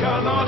cannot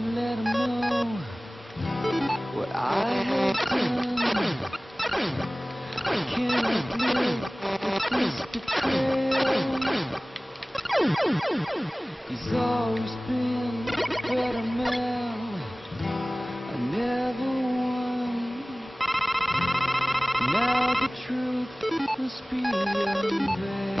must be in vain.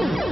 Woo!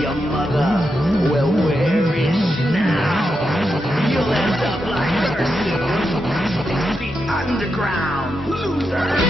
Your mother. Well, where is she now? You'll end up like her soon. Six feet underground, loser.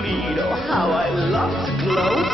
Bleed. Oh, how I love to gloat.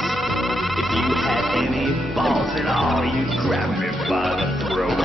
If you had any balls at all, you'd grab me by the throat.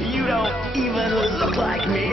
You don't even look like me.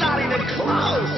Not even close.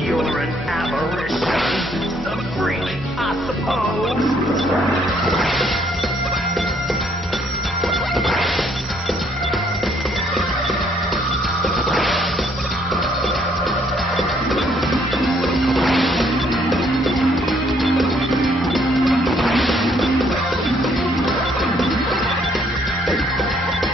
You're an aberration. Some freak, I suppose.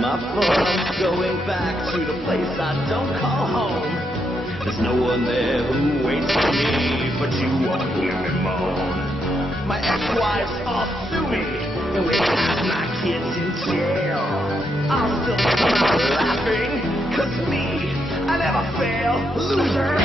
My fun going back to the place I don't call home. There's no one there who waits for me, but you won't hear me moan. My ex-wives all sue me, and we have my kids in jail. I'll still out laughing, cause me, I never fail, loser.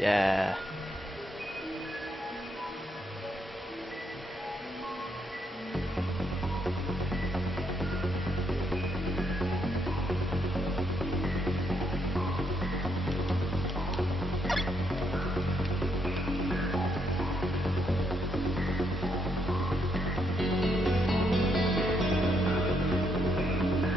Yeah.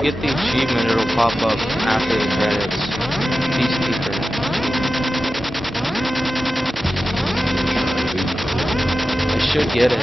I get the achievement, it'll pop up after the credits. Peacekeeper. I should get it.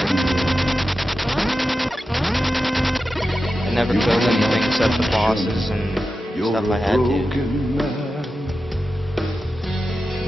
I never killed anything except the bosses and stuff I had to.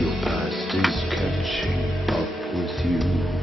Your past is catching up with you.